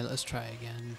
Alright, let's try again.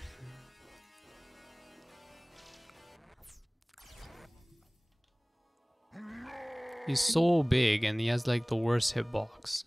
He's so big and he has like the worst hitbox.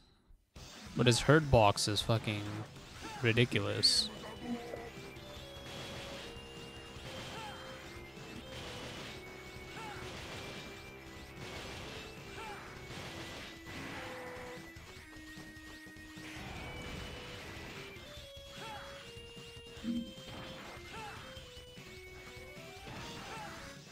But his hurt box is fucking ridiculous.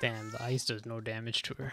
Damn, the ice does no damage to her.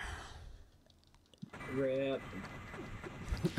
Rip.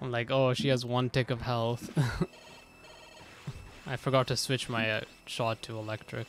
I'm like, oh, she has one tick of health. I forgot to switch my uh, shot to electric.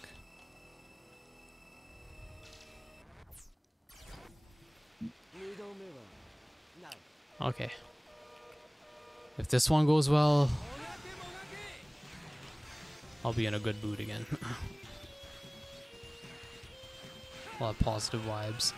Okay. If this one goes well, I'll be in a good mood again. a lot of positive vibes.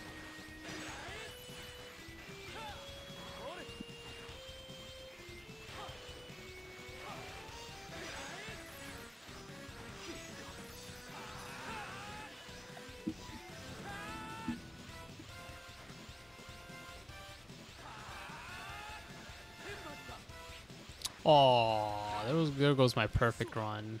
Oh, there was there goes my perfect run.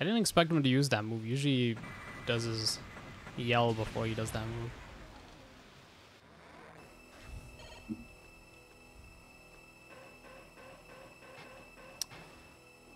I didn't expect him to use that move. Usually he does his yell before he does that move.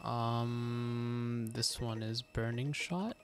Um, this one is burning shot.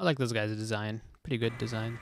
I like those guy's design. Pretty good design.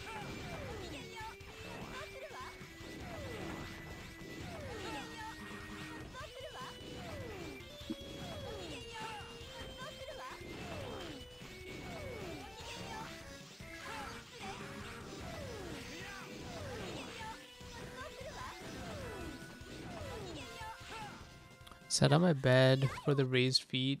Set up my bed for the raised feet.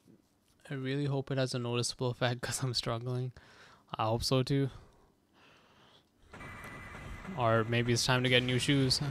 I really hope it has a noticeable effect because I'm struggling. I hope so too. Or maybe it's time to get new shoes.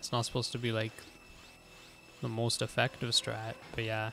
it's not supposed to be like the most effective strat, but yeah.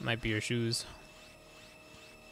Might be your shoes.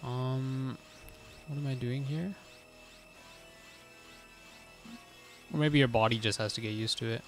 Um, what am I doing here? Or maybe your body just has to get used to it.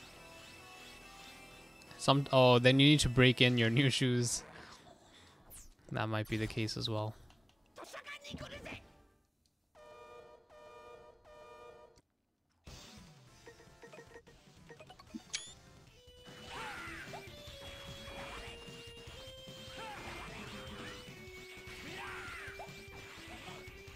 Some oh, then you need to break in your new shoes. That might be the case as well.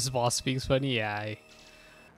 This boss speaks funny? Yeah, I,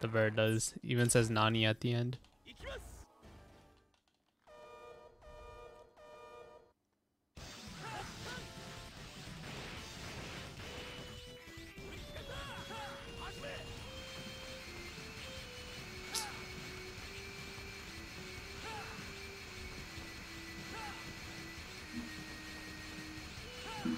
the bird does. Even says Nani at the end.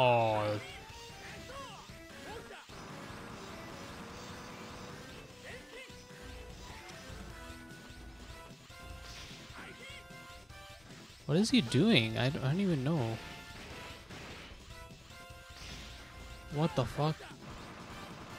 Oh. What is he doing? I don't, I don't even know. What the fuck?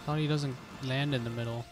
Thought he doesn't land in the middle.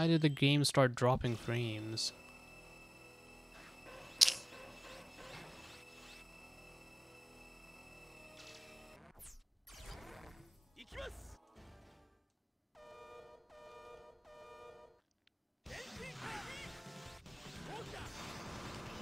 Why did the game start dropping frames?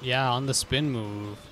Yeah, on the spin move.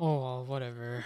Oh, well, whatever.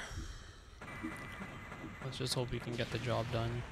Let's just hope we can get the job done.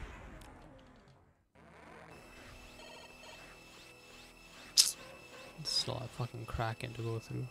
Still a fucking Kraken to go through.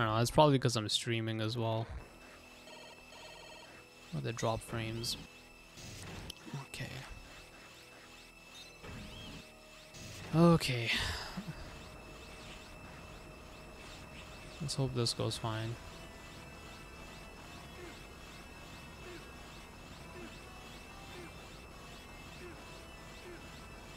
I don't know, that's probably because I'm streaming as well. Or the drop frames. Okay. Okay. Let's hope this goes fine.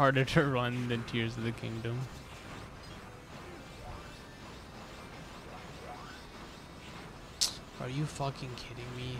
Harder to run than Tears of the Kingdom. Are you fucking kidding me?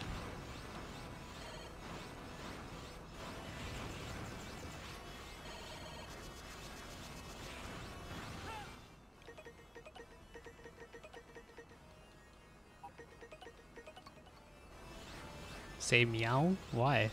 Say meow? Why?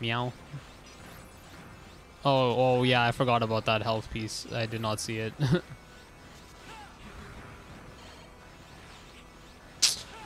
Meow. Oh, oh yeah, I forgot about that health piece. I did not see it.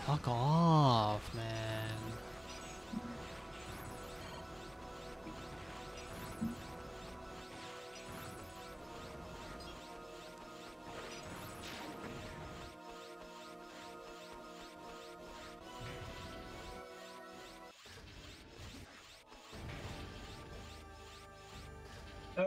Fuck off, man.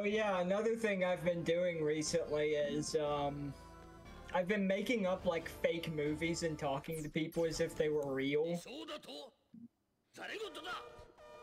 Yeah, another thing I've been doing recently is um I've been making up like fake movies and talking to people as if they were real.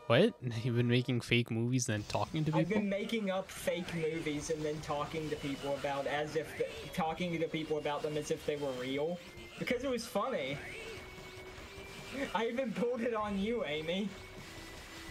What? You've been making fake movies and then talking to people? I've been making up fake movies and then talking to people about as if talking to people about them as if they were real because it was funny. I even pulled it on you, Amy.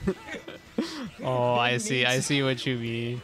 oh, I see. I see what you mean.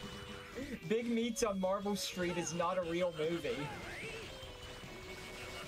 Big Meats on Marble Street is not a real movie.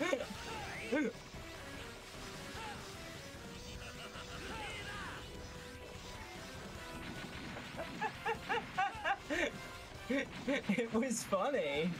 it was funny.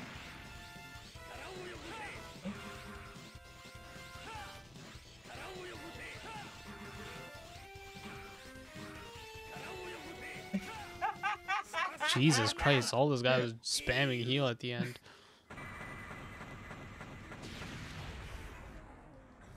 Jesus Christ, all this guy was spamming heal at the end.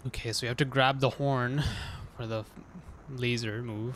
Okay, so we have to grab the horn for the laser move.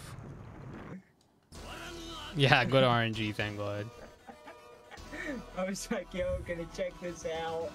Yeah, good RNG, thank God. I was like, yo, gonna check this out.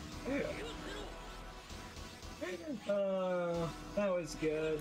uh, that was good.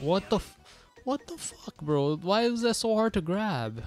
What the what the fuck, bro? Why is that so hard to grab?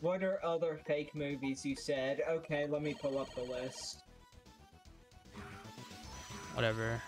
What are other fake movies you said? Okay, let me pull up the list. Whatever.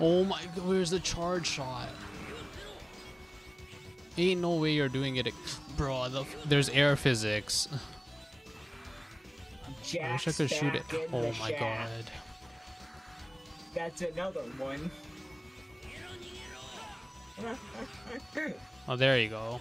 Oh my god, where's the charge shot? Ain't no way you're doing it. Bro, the, there's air physics. I wish I could shoot it. Oh my shaft. god. That's another one. Oh, there you go.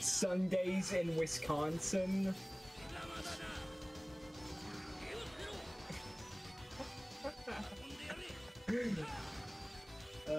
Sundays in Wisconsin. uh,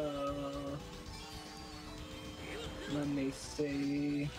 let me see.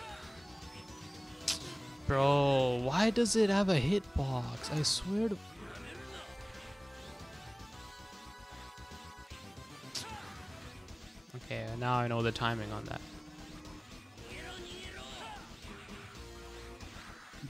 Bro, why does it have a hitbox? I swear to... Okay, now I know the timing on that.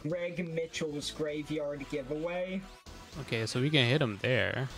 Greg Mitchell's graveyard giveaway. Okay, so we can hit him there.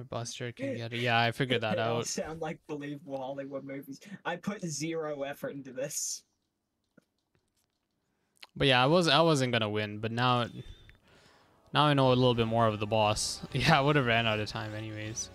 Your buster can get it. Yeah, I figured that out. sound like believable Hollywood movies. I put zero effort into this. But yeah, I was I wasn't gonna win, but now now I know a little bit more of the boss. Yeah, I would have ran out of time anyways.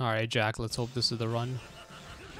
Alright, Jack, let's hope this is the run.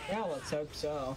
Yeah, let's hope so.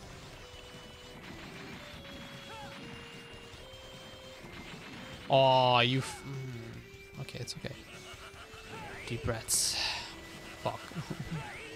Oh, you. Mm, okay, it's okay. Deep breaths. Fuck.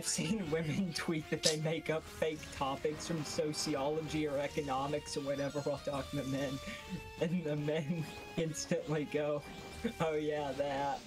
I've seen women tweet that they make up fake topics from sociology or economics or whatever while talking to men, and the men instantly go, "Oh yeah, that."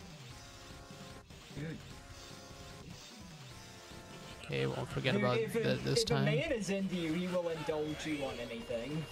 Okay, won't forget Dude, about if, th- a, this if time. a man is into you, he will indulge you on anything.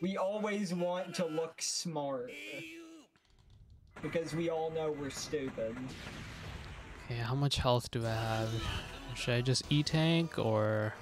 We always want to look smart. Because we all know we're stupid. Okay, how much health do I have? Should I just E-tank or...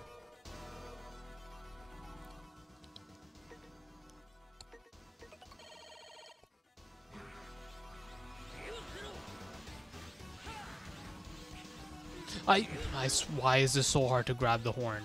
I, I, why is this so hard to grab the horn?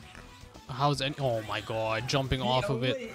How's any, oh my god, jumping The off of it.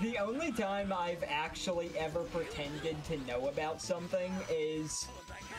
The only time I've actually ever pretended to know about something is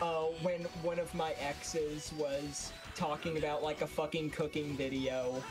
uh, when one of my exes was talking about like a fucking cooking video.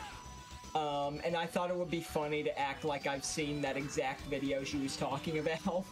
Um, and I thought it would be funny to act like I've seen that exact video she was talking about.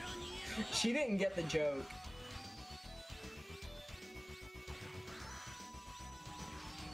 she didn't get the joke.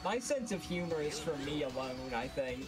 My sense of humor is for me alone, I think.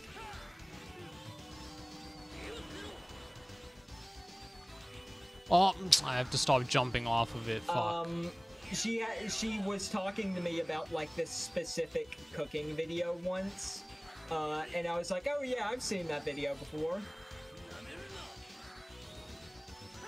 Oh, I have to stop jumping off of it, fuck. Um, she she was talking to me about like this specific cooking video once, uh, and I was like, oh yeah, I've seen that video before.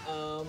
Um,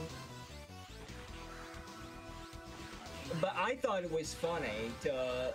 but I thought it was funny to,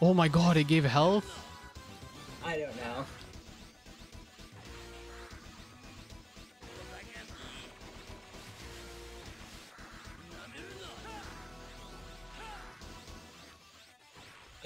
oh my god, it gave health? I don't know.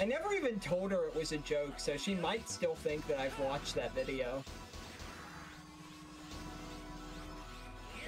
I never even told her it was a joke, so she might still think that I've watched that video.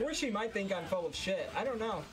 Or she might think I'm full of shit. I don't know.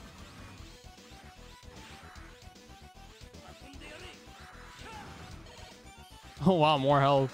Oh wow, more health.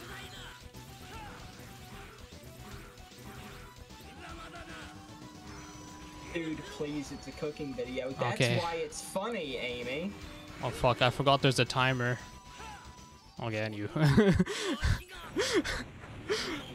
Dude, please, it's a cooking video. That's Okay. why it's funny, Amy. Oh fuck, I forgot there's a timer. Okay, I knew.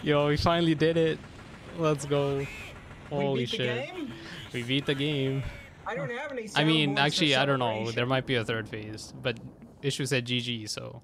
Yo, we finally did it. Let's go. Holy we beat shit. The game? We beat the game. I don't have any. I mean, actually, I don't know. There might be a third phase, but issue said GG, so.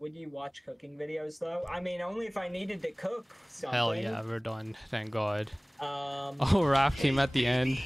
Would you watch cooking videos though? I mean, only if I needed to cook something. Hell yeah, we're done. Thank God. Um, Oh, Raph came at the end.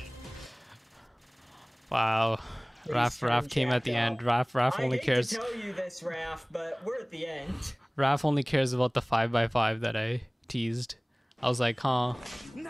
Wow. Raph, Raph came at the end. out. Raph, Raph I only cares. to tell you this, Raph, but we're at the end. Raph only cares about the 5x5 that I teased. I was like, huh,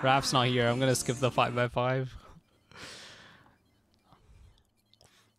Raph's not here. I'm gonna skip the 5x5.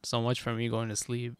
So much for me going to sleep.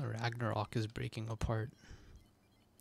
Ragnarok is breaking apart.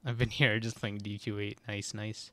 I've been here just playing DQ8. Nice, nice.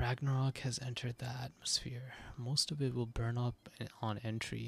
Ragnarok has entered the atmosphere. Most of it will burn up on entry.